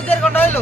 দেড় ঘণ্টা হইল।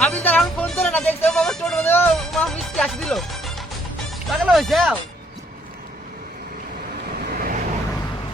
হাবিলদার আমি ফোন করে না বাবা মিষ্টি আসি দিল। হয়েছে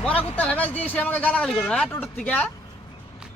বড় কুত্তা ভেবে দিয়ে সে আমাকে গালাগালি হ্যাঁ টোটোর থেকে?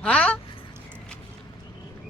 হ্যাঁ?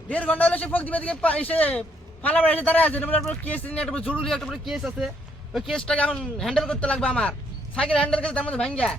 দেড় ঘণ্টা হলো সে ফোক দিবে পা- এসে এসে দাঁড়ায় আছে কেস নিয়ে একটা জরুরি একটা কেস আছে। ওই কেসটাকে এখন হ্যান্ডেল করতে লাগবে আমার। সাইকেল হ্যান্ডেল করতে তার মধ্যে ভাঙ্গা।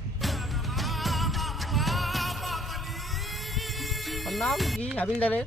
ওর নাম কি হাবিলদারের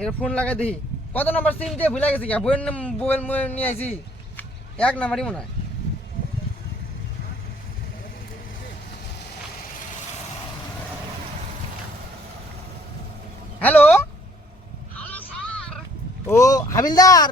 এর ফোন লাগাই দিই কত নাম্বার সিম দিয়ে ভুলে গেছি বইয়ের মোবাইল মোবাইল নিয়ে আইছি। এক নাম্বারই মনে হয়। হ্যালো? ও হাবিলদার?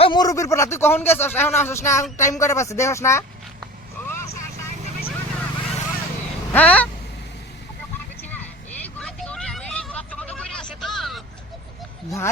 ওই মুরব্বীর পর তুই কখন গেছস? এখন আসস না টাইম করে পাচ্ছে দেখস না?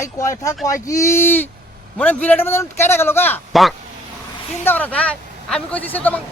ভাই কয়টা কয় কি? মনে বিরাটের মধ্যে কেটে গেল গা। চিন্তা করা যায় আমি কইছি সে তোমাকে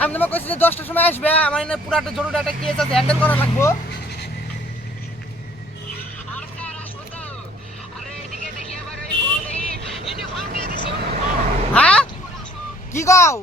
আমি তোমাকে কইছি যে দশটার সময় আসবে আমার এখানে পুরো একটা জরুরি একটা কেস আছে হ্যান্ডেল করা লাগবো। হ্যাঁ? কি কও?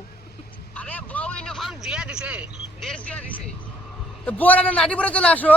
তো বোর একটা নাটি পরে চলে আসো।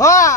হ্যাঁ?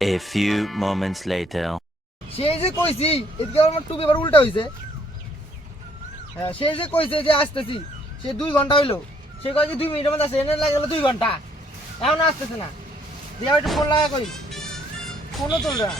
A few moments later. সেই যে কইছি এদিকে আমার টুপি এবার উল্টা হইছে হ্যাঁ সেই যে কইছে যে আসতেছি সে দুই ঘণ্টা হইল সে কয় যে দুই মিনিটের মধ্যে আসে এনে লাগল দুই ঘণ্টা এখন আসতেছে না দিয়ে একটু ফোন লাগা কই ফোনও তুলবে না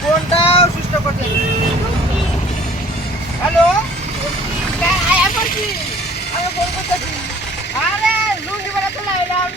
ফোনটাও সুস্থ করতে হ্যালো করছি আমি ফোন করতেছি আরে লুঙ্গি পরে চলে এলাম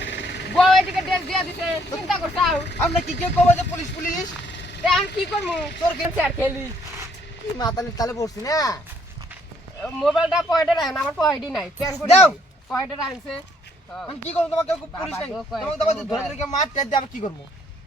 বউ এদিকে ড্রেস দিয়া দিছে চিন্তা করছাও আপনার কি কেউ কবে যে পুলিশ পুলিশ? আমি কি করব তোর কে আর খেলি। কি মাতালে তালে পড়ছি না? মোবাইলটা পয়েন্টে রাখেন আমার পয়েন্টই নাই কেন করে দাও। পয়েন্টে রাখছে। আমি কি করব তোমাকে খুব পুলিশ নাই? তোমাকে তোমাকে ধরে ধরে মার টের দিয়ে আমি কি করব?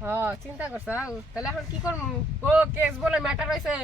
হ্যাঁ চিন্তা করছাও তাহলে এখন কি করব ও কেস বলে ম্যাটার হইছে।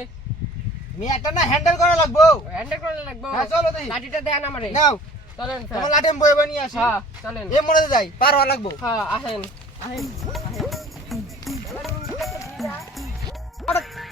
আমি না হ্যান্ডেল করা লাগবো। হ্যান্ডেল করে লাগবো। হ্যাঁ চলো দেখি। লাঠিটা দেন আমারে। নাও। চলেন তোমার লাঠি বয়ে নিয়ে আসি। হ্যাঁ চলেন। এ মনে যাই পার হওয়া লাগবো। হ্যাঁ আসেন।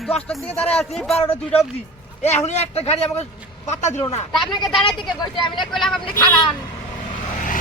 দশটার দিকে দাঁড়ায় আছি বারোটা দুইটা অবধি। এখনই একটা গাড়ি আমাকে পাত্তা দিল না। আপনাকে দাঁড়াই দিকে কইছে আমি না কইলাম আপনি খারান।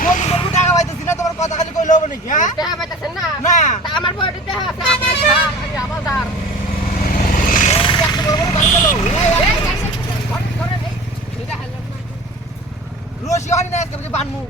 কোন টাকা পাইতেছি না তোমার কথা খালি কইলে হবে নাকি হ্যাঁ? পাইতেছেন না? না। আমার পয়েন্টে দেখা আছে আপনি আবার দাঁড় বড় বড় গাড়ি রশি না আজকে বানমু।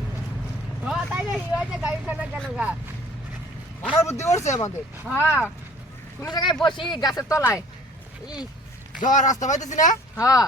মারার বুদ্ধি করছে আমাদের। কোন জায়গায় বসি গাছের তলায়। ই, যাওয়ার রাস্তা পাইতেছি না? হ্যাঁ,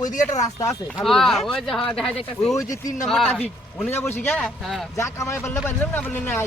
ওই দিকে একটা রাস্তা আছে হ্যাঁ, হ্যাঁ? ওই যে, হ্যাঁ, দেখা। ওই যে তিন নম্বর হ্যাঁ। ট্রাফিক ওনে যাব শিখে হ্যাঁ, যা কামাই পারলে পারলাম না পারলে হ্যাঁ,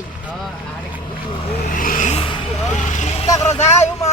চিন্তা করো যাই মা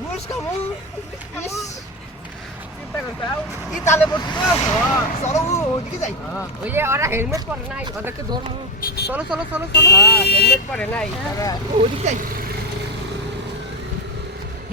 ঘুষ কামু। ইস, হেলমেট পরে নাই ওদেরকে ধরবো। চলো চলো চলো চলো। হ্যাঁ হেলমেট পরে নাই তারা ওইদিকে যাই।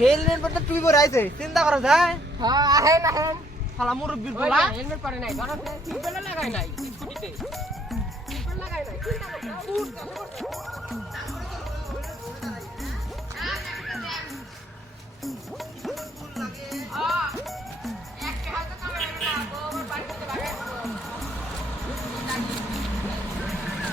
হেলমেট পরতে টুপি পরে আইছে চিন্তা করো যায়। হ্যাঁ আহেন আহেন শালা মুরব্বির বলা হেলমেট পরে নাই ধরো সিটবেলও লাগাই নাই। স্কুটিতে লাগাই নাই চিন্তা করছাও?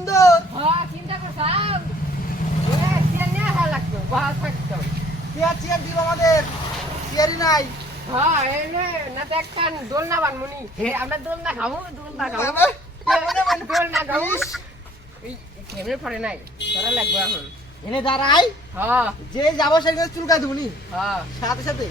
সুন্দর হ্যাঁ চিন্তা করছাও ওরে চেয়ার নিয়ে আসা লাগতো বহাল থাকতো চেয়ার চেয়ার দিব আমাদের। চেয়ারই নাই। হ্যাঁ এনে না তো একটা দোল বানমুনি হে আমরা দোল খাব দোল খাব। খাব? খাব না? দোল না খাব। ইস, এই কেমনে পড়ে নাই ধরা লাগবে এখন। এনে দাঁড়াই। হ্যাঁ। যে যাব সেখানে চুলকাই দিবনি হ্যাঁ। সাথে সাথে।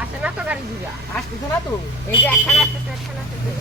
আসে না তো গাড়ি দুটা আসতেছে না তো। এই যে একখান আসতেছে একখান আসতেছে।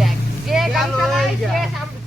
দেখ। যে যা। সে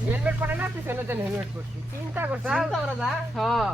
হেলমেট পরে না পিছনে তো হেলমেট পরছি চিন্তা করছ? চিন্তা করা যায় হ্যাঁ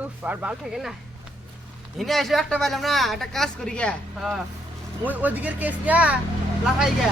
উফ আর বাল থাকে না। হিনে এসে একটা পাইলাম না একটা কাজ করি গে। হ্যাঁ ওই ওইদিকের কেস নিয়া লাফাই গে।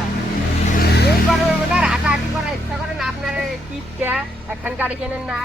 এই করে ওনার হাঁটাহাঁটি করার ইচ্ছা করে না আপনার কিপটা এখন গাড়ি কেনেন না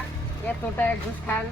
এতটা ঘুষ খান।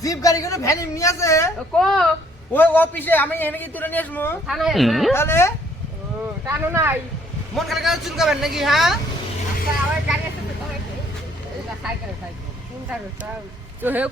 জিপ গাড়ি কোনো ভ্যান এমনি আছে? কো? ওই অফিসে আমি এনে কি তুলে নিয়ে আসব? থানায় তাহলে? ও, টানো নাই। মন খারাপ করে চুলকাবেন নাকি হ্যাঁ? আচ্ছা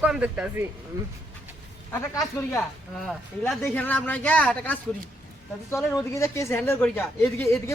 কম দেখতেছি। একটা কাজ করি গা। এগুলা দেখে না আপনার গা একটা কাজ করি। তাতে চলেন ওদিকে যা কেস হ্যান্ডেল করি গা। এদিকে এদিকে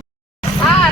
আর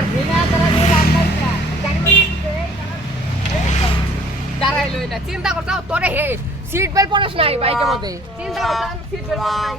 দাঁড়াইলো এটা চিন্তা করছ তোরে হে সিট বেল্ট পরিস নাই বাইকের মধ্যে। চিন্তা করছ সিট বেল্ট পরিস নাই।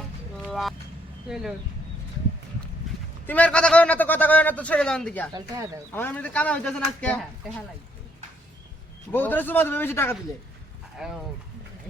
তুমি আর কথা কয় না তো কথা কয় না তো ছেড়ে দাও দিকে আমার এমনিতে কামে হইতেছে না আজকে। সময় তুমি বেশি টাকা দিলে।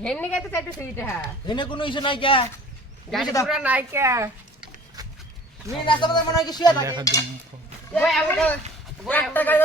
হেন্নি গাইতে চাইতেছে টেহা। এনে কোনো ইস্যু নাই কে? গাড়ি পুরা নাই কে? তুমি রাস্তা পথে মনে হয় কি শুয়ে থাকে? ওই আমি একটা গাড়ি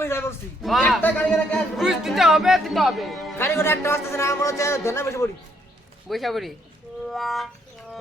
বেশি পড়ছি হ্যাঁ। একটা গাড়ি গ্যাস ঘুষ দিতে হবে দিতে হবে। গাড়ি করে একটা আসতেছে না আমার হচ্ছে বেশি পড়ি। বৈশা পড়ি।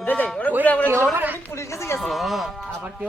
উঠে যাই ওরা ঘুরে ঘুরে। পুলিশ কাছে গেছে। আবার কি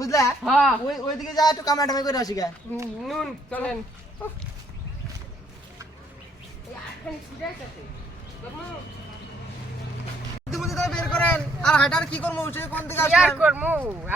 বুঝলা? হ্যাঁ। ওইদিকে যা একটু টামাই করে আসি গা। নুন চলেন। বের করেন। আর করব? সে কোন দিকে আর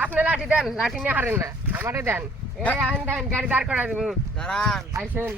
আপনি লাঠি দেন লাঠি নিয়ে হারেন না। আমারে দেন। এই আহেন দেন গাড়ি দাঁড় দিব। দাঁড়ান। আইসেন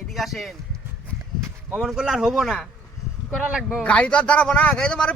এদিকে আসেন। কমন করলে আর হব না। করা লাগবো। গাড়ি তো আর দাঁড়াবো না গাড়ি তো মারে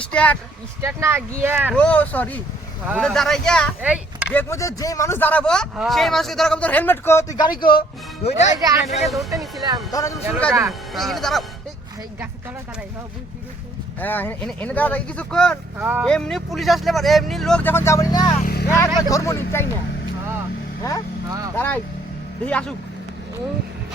স্টার্ট। স্টার্ট না গিয়ার। ও সরি। বলে দাঁড়াই এই। দেখব যে যে মানুষ দাঁড়াবো হ্যাঁ। সেই মানুষকে ধরো তোর হেলমেট কো তুই গাড়ি কো। ওইটা ওই যে আটটাকে ধরতে নিছিলাম। ধরো তুমি শুরু। এখানে দাঁড়াও। এই, গাছের তলায় দাঁড়াই হ্যাঁ বুঝছি হ্যাঁ, এনে- এনে- এনে দাঁড়া কিছুক্ষণ। হ্যাঁ। এমনি পুলিশ আসলে এমনি লোক যখন যাবনি না একবার ধর্ম নি। চাই না হ্যাঁ। দাঁড়াই দেখি আসুক।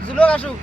কিছু লোক আসুক।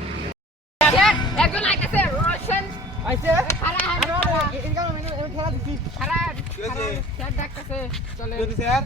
স্যার ডাকতেছে চলে স্যার?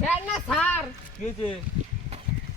স্যার না স্যার। কি হয়েছে?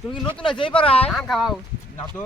তুমি কি নতুন আছে এই পাড়ায়? আম খাওয়াও। না তো।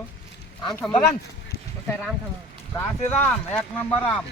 আম খাব। বাগান? স্যার আম খাব? কাছে রাম এক নাম্বার রাম।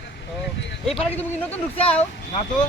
এই পাড়ায় কি তুমি কি নতুন ঢুকছাও না তো।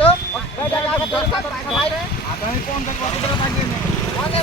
তো? দাঁড়া, দাঁড়া। আগামী পঞ্চাশ বছর ধরে পাঠিয়ে নেই। অনেক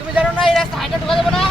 তুমি জানো না এই রাস্তা হাইটে ঢোকা যাবে না।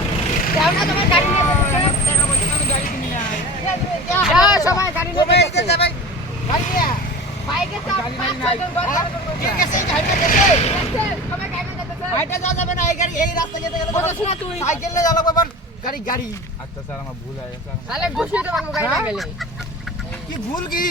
যাও না তোমার গাড়ি নিয়ে যাও। টাকা পয়সা আমি গাড়ি কিনি না যাও সবাই গাড়ি নিয়ে তুমি এই যে যাও। যাবে গাড়ি নিয়ে বাইকে চাপ, গাড়ি পাঁচ নাই, ছয়জন বসে হ্যাঁ? আছে। ঠিক আছে এই হাইটে গেছে গেছে, সবাই গাড়ি নিয়ে যেতেছে। হাইটে যাওয়া যাবে না এই গাড়ি এই রাস্তা যেতে গেলে তুই। সাইকেল নিয়ে যাওয়া লাগবে গাড়ি গাড়ি। আচ্ছা স্যার আমার ভুল হয়ে গেছে আমার- তাহলে ঘুষিয়ে দেবো আমি গাড়ি না? গেলে। কি ভুল কি?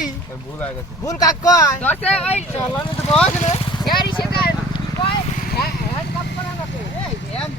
ভুল হয়ে গেছে। ভুল কাক কয়? দশে ওই চলো আমি তো বস না গাড়ি সেটা কি কয়? হ্যাঁ, হ্যাঁ, কাপ করে না এই এম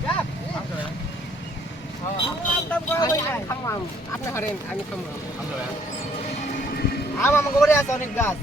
আছে অনেক গাছ।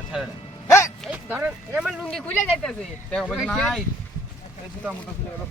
আচ্ছা এই ধরেন, আমার লুঙ্গি খুলে যাইতেছে। টাকা পয়সা নাই এই জুতা মোটা খুলে গেল।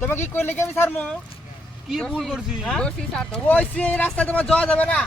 তুমি কি করলে কি আমি ছাড়মু কি ভুল করছি? হ্যাঁ? দোষী ওই সে এই রাস্তা তোমার যাওয়া যাবে না।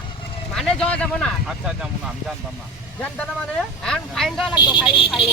মানে যাওয়া যাব না? আচ্ছা যেমন আমি জানতাম না। জানতে না মানে? এখন ফাইন দেওয়া লাগবে ফাইন ফাইন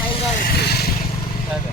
ফাইন দেওয়া আচ্ছা, আচ্ছা।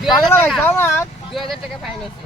দুই হাজার টাকা। আমার দুই হাজার টাকা ফাইন আছে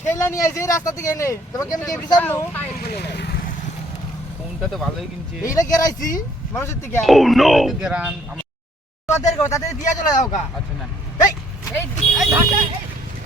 ঠেলা নিয়ে আইছে এই রাস্তা থেকে এনে। তোমাকে আমি কেবড়ি ছাড়মু ফাইন বলে নাই। ফোনটা তো ভালোই কিনছি এইটা গেরাইছি মানুষের থেকে গেরান আমার- তাদের কথা তাদের দিয়া চলে যাও কা আচ্ছা না এই এই এই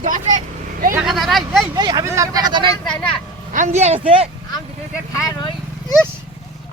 ধসে এই টাকা দে নাই এই এই দাম টাকা দে নাই যায় না আম দিয়া গেছে আম দিতে সে খায় নই ইস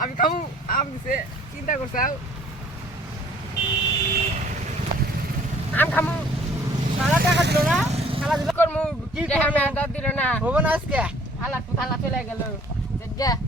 আমি খাব আম দিছে চিন্তা করছাও আম খামু সারা টাকা দিল না খেলা দিল করমু কি কি করমু? আমি দিল না হব না আজকে হালা থালা চলে গেল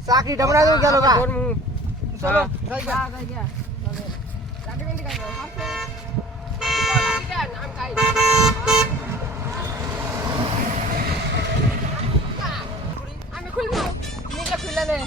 চাকরিটা মনে হয় গেল গা। চলো যাই গা। যা যাই গা। চলে। লাঠি কোন দিকে যাব হাতে লাঠি দেন আম খাই আমি খুলবো? নিজে খুলে নে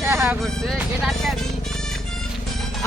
হ্যাঁ হ্যাঁ করছে। গেট আটকা দি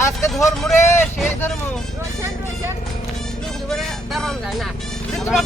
আজকে ধর্ম রে শেষ ধর্ম। রোশন রোশন। লুঙ্গি পরে দাঁড়ানো যায় না। তোমার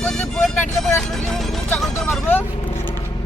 আসলো কি চাকর তোর মারবো তাহলে ড্রেসটা দেন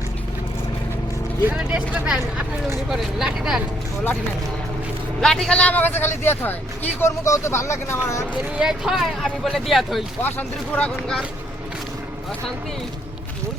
আপনি লুঙ্গি পরেন লাঠি খালি আমার কাছে খালি দিয়া হয়। কি করব কাউ তো ভালো লাগে না আমার। থয় আমি বলে দিয়া থই অশান্তির ঘোরা কোনকার অশান্তি? ও,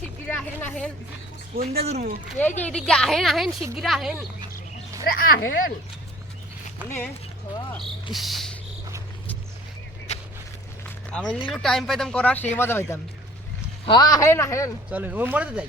শিগগির আহেন আহেন। কোন ধরবো? এই যে এদিকে আহেন আহেন শিগগির আহেন। আরে আহেন। মানে। আমরা যদি টাইম পাইতাম করার সেই মজা পাইতাম। হ্যাঁ আহেন আহেন। চলেন ওই তো যাই।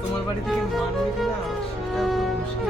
তোমার বাড়ি থেকে মানবে কিনা সেটা তো মুশকিল।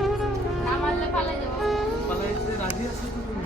না মারলে পালাই যাব পালাইতে রাজি আছো তো তুমি?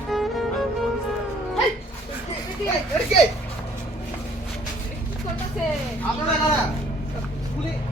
আপনারা কারা পুলি-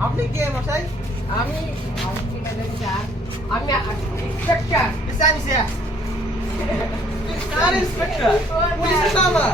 আপনি কে মশাই? আমি আমি inspector sir sir inspector police সামা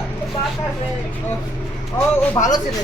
ও ও ভালো ছেলে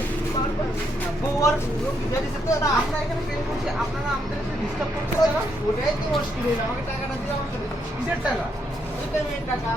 বউর রুম ভিতরে তো না আমরা এখানে পেন করছি আপনারা আমাদের ডিস্টার্ব করতে পারেন না ওটাই তো মুশকিল হইল আমাকে টাকাটা দিলে আমাকে কিসের টাকা ওই পেমেন্ট টাকা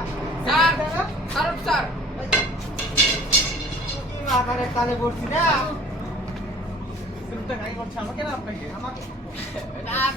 স্যার স্যার স্যার কি মাথার কানে পড়ছি না সিমটা গাই করছে আমাকে না আপনাকে আমাকে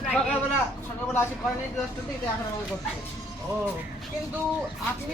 সকালবেলা সকালবেলা আসি করেনি দশটা থেকে এখন আমাকে করছে ও। কিন্তু আপনি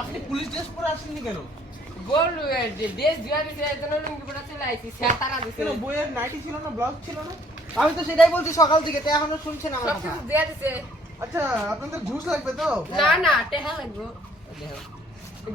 আপনি পুলিশ ড্রেস পরে আসেননি কেন? গোল যে দেশ দিয়া দিছে এজন্য লুঙ্গি পরে চলে আইছি স্যার তারা দিছে বইয়ের নাইটি ছিল না ব্লাউজ ছিল না? আমি তো সেটাই বলছি সকাল থেকে তো এখনও শুনছেন আমার সব কথা। কিছু দিয়া আচ্ছা আপনাদের ঘুষ লাগবে তো? না না টেহা লাগবো।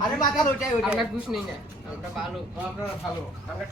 আরে ওইটাই ওইটাই। আমরা ঘুষ নেই না। আমরা ভালো আপনারা ভালো। আমরা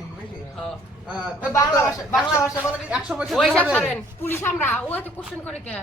নেই নাকি? হ্যাঁ। তো বাংলা ভাষা বাংলা ভাষা বলে কি? একশো বছর ওই সব ছাড়েন। পুলিশ আমরা ও এত কোশ্চেন করে কে?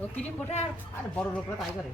ও ক্রিম ভোটার আরে বড় লোকরা তাই করে।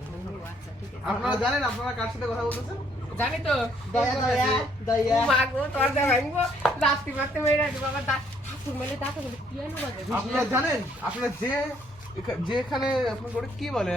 আচ্ছা ঠিক আছে। আপনারা জানেন আপনারা কার সাথে কথা বলতেছেন? জানি তো। দয়া দয়া দয়া। মাগো তোর যা ভাঙবো লাস্তি মারতে মেরে দিব বাবা দা তুমি মেলে দাঁত বলে পিয়ানো বাজে আপনারা জানেন আপনারা যে যেখানে আপনার করে কি বলে?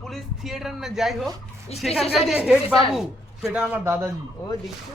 পুলিশ থিয়েটার না যাই হোক সেখানকার যে হেড বাবু সেটা আমার দাদাজি। ও দেখছ।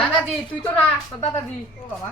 দাদাজি তুই তো না দাদাজি। ও বাবা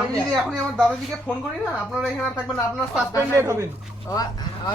আমি যদি এখনই আমার দাদাজিকে ফোন করি না আপনারা এখানে থাকবেন আপনারা সাসপেন্ডেড হবেন। ও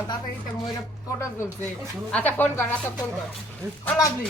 দাদাজি তো মরে ফটো তুলছে আচ্ছা ফোন কর আচ্ছা ফোন কর। লাগলি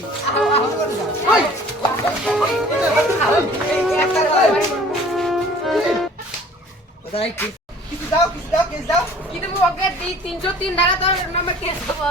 কি দাও কিছু দাও কিছু দাও। কিন্তু ওকে? দি তিনশো তিন ধারা তোর নাম্বার কেস দেবো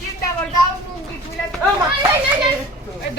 চিন্তা কর দাও লুঙ্গি তুলে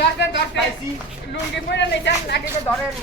দরকার দরকার পাইছি। লুঙ্গি পরে নেই যান আগে তো ধরেন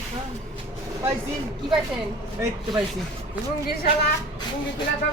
পাইছি। কি পাইছেন এই তো পাইছি। লুঙ্গি শালা লুঙ্গি তুলে তো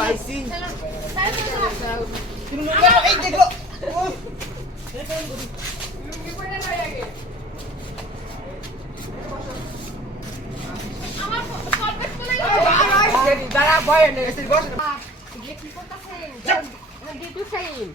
পাইছি। তুমি এই দেখো। লুঙ্গি পরে নয় আগে। দাঁড়া ভয় নেই এসে বস কি করতেছেন ডিউটি টাইম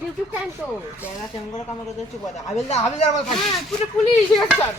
ডিউটি টাইম তো তেরা কেমন কাম করতে চুপ কথা হাবিল দা আমার হ্যাঁ পুরো পুলিশ স্যার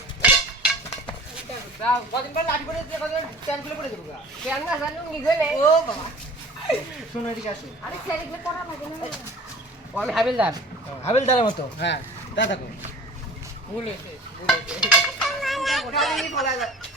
কদিন পর লাঠি করে দিয়ে কদিন ট্যান খুলে পড়ে দেবো গা। কেন না জানো নিজেলে ও বাবা শোনো এদিকে আসো আরে সেরিকলে পড়া লাগে না ও আমি হাবিলদার হাবিলদারের মতো হ্যাঁ দা দেখো ভুল হয়েছে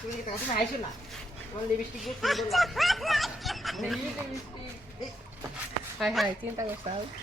তুমি কি তুমি হাসো না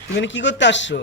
তুমি কি করতে আসছো?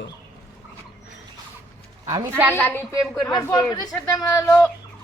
আমি স্যার জানি প্রেম করবার আমার সাথে আমার হলো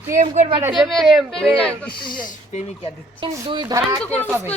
প্রেম প্রেমিকা দিচ্ছি? দুই হবে।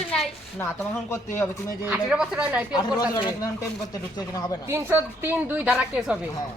না তোমার এখন হবে। তুমি যে আঠেরো বছর হয় নাই প্রেম আঠারো বছর তুমি প্রেম করতে ঢুকছো এখানে হবে না। তিনশো তিন দুই ধারা কেস হবে। হ্যাঁ।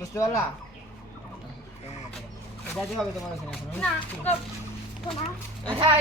বুঝতে পারলা? হবে তোমার ওখানে না হ্যাঁ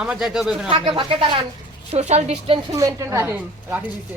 আমার যাইতে হবে ওখানে ফাঁকে ফাঁকে দাঁড়ান। সোশ্যাল ডিস্টেন্স মেনটেন রাখেন। লাঠি দিতে।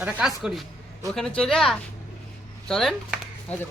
একটা কাজ করি ওখানে চলে চলেন হয়ে যাব।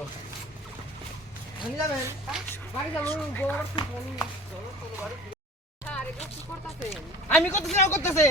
আমি করতেছি না করতেছে।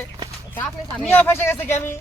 আপনি নিয়ে ফেসে গেছে কি আমি?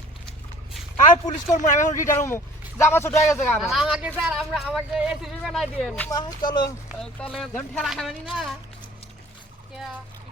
আর পুলিশ করব আমি এখন রিটার্ন হব। জামা ছোট হয়ে গেছে আমার। আমাকে স্যার আমরা আমাকে এসিপি বানাই মা, চলো। তাহলে ধরুন ঠেলা খাবেনি না? কি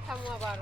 খামু আবার?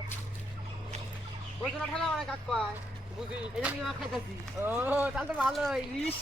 ওই জন্য ঠেলা মানে কাক পায় বুঝি। এই জন্য আমার খাইতেছি। ও তাহলে তো ভালোই। ইস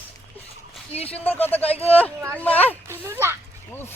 কি সুন্দর কথা কই গো। মা। উফ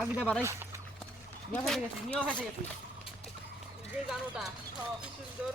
আমি যা বাড়াই নিয়ে ফেসে গেছি নিয়ে ফেসে গেছি। যে জানোটা কি সুন্দর।